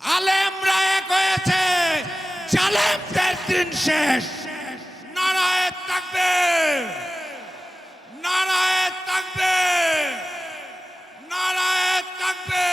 আলেমরা এক হয়েছে। জালেমদের দিন শেষ। নারায় থাকবে নারায় থাকবে নারায় থাকবে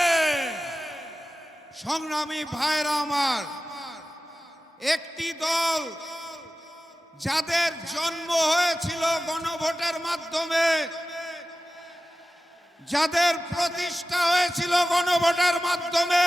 সংগ্রামী ভাইরা আমার, একটি দল যাদের জন্ম হয়েছিল গণভোটের মাধ্যমে, যাদের প্রতিষ্ঠা হয়েছিল গণভোটের মাধ্যমে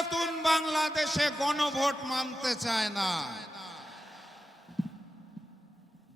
নতুন বাংলাদেশে গণভোট মানতে চায় না।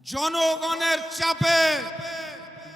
জনগণের চাপে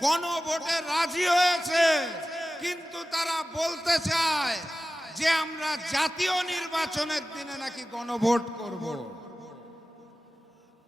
গণভোটে রাজি হয়েছে, কিন্তু তারা বলতে চায় যে আমরা জাতীয় নির্বাচনের দিনে নাকি গণভোট করব।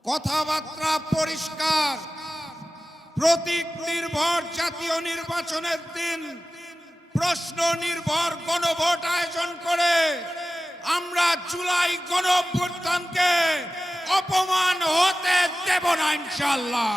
কথাবার্তা পরিষ্কার। প্রতীক নির্ভর জাতীয় নির্বাচনের দিন প্রশ্ন নির্ভর গণভোট আয়োজন করে। আমরা জুলাই গণভ্যুত্থানকে অপমান হতে দেব না ইনশাল্লাহ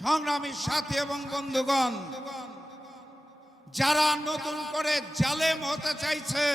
সংগ্রামী সাথী এবং বন্ধুগণ, যারা নতুন করে জালেম হতে চাইছে,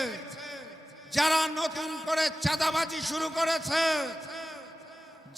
যারা নতুন করে চাঁদাবাজি শুরু করেছে,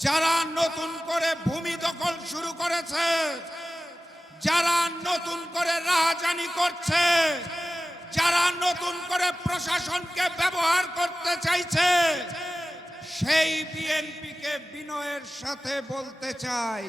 যারা নতুন করে ভূমি দখল শুরু করেছে যারা নতুন করে রাহাজানি করছে, যারা নতুন করে প্রশাসনকে ব্যবহার করতে চাইছে, সেই বিএনপিকে বিনয়ের সাথে বলতে চাই।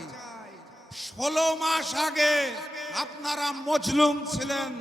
ষোলো মাস আগে আপনারা মজলুম ছিলেন,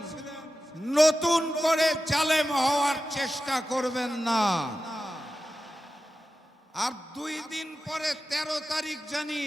নতুন করে জালেম হওয়ার চেষ্টা করবেন না। আর দুই দিন পরে তেরো তারিখ জানি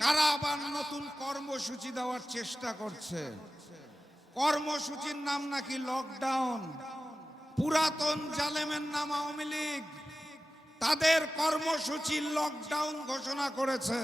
কারা আবার নতুন কর্মসূচি দেওয়ার চেষ্টা করছে। কর্মসূচির নাম নাকি লকডাউন পুরাতন জালেমের নাম আওয়ামী লীগ। তাদের কর্মসূচি লকডাউন ঘোষণা করেছে।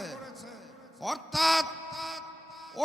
অর্থাৎ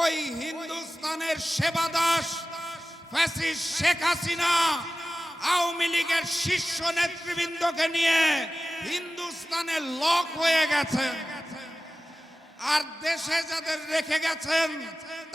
ওই হিন্দুস্তানের সেবাদাস, ফ্যাসিস্ট শেখ হাসিনা আওয়ামী লীগের শীর্ষ নেতৃবৃন্দকে নিয়ে হিন্দুস্তানে লক হয়ে গেছেন আর দেশে যাদের রেখে গেছেন,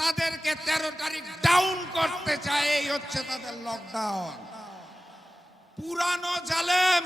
তাদেরকে তেরো তারিখ ডাউন করতে চায়, এই হচ্ছে তাদের লকডাউন পুরানো জালেম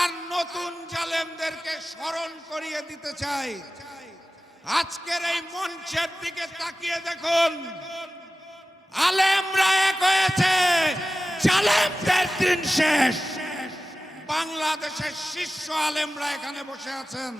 আর নতুন জালেমদেরকে স্মরণ করিয়ে দিতে চাই আজকের এই মঞ্চের দিকে তাকিয়ে দেখুন, আলেমরা এক হয়েছে, জালেমদের দিন শেষ। বাংলাদেশের শীর্ষ আলেমরা এখানে বসে আছেন।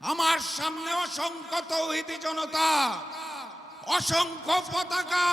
আমার সামনে অসংখ্য তৌহিদি জনতা, অসংখ্য পতাকা,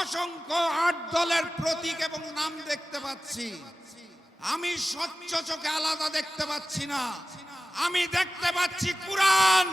অসংখ্য আট দলের প্রতীক এবং নাম দেখতে পাচ্ছি। আমি স্বচ্ছ চোখে আলাদা দেখতে পাচ্ছি না। আমি দেখতে পাচ্ছি কুরআন,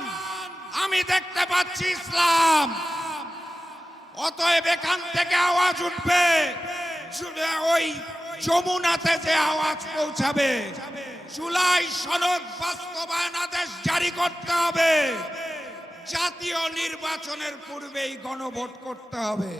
আমি দেখতে পাচ্ছি ইসলাম। অতএব এখান থেকে আওয়াজ উঠবে ওই যমুনাতে যে আওয়াজ পৌঁছাবে। জুলাই সনদ বাস্তবায়ন আদেশ জারি করতে হবে। জাতীয় নির্বাচনের পূর্বেই গণভোট করতে হবে।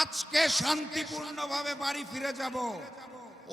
আজকে শান্তিপূর্ণভাবে বাড়ি ফিরে যাব।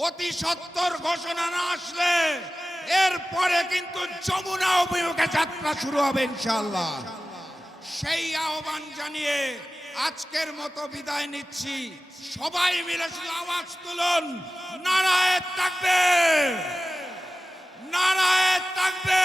অতি সত্তর ঘোষণা না আসলে এরপরে কিন্তু যমুনা অভিমুখে যাত্রা শুরু হবে ইনশাল্লাহ সেই আহ্বান জানিয়ে আজকের মতো বিদায় নিচ্ছি। সবাই মিলে শুধু আওয়াজ তুলুন। নারায় থাকবে। নারায় থাকবে।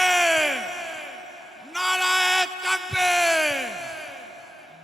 নারায় থাকবে।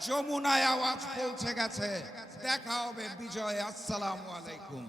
যমুনায় আওয়াজ পৌঁছে গেছে। দেখা হবে বিজয়। আসসালামু আলাইকুম।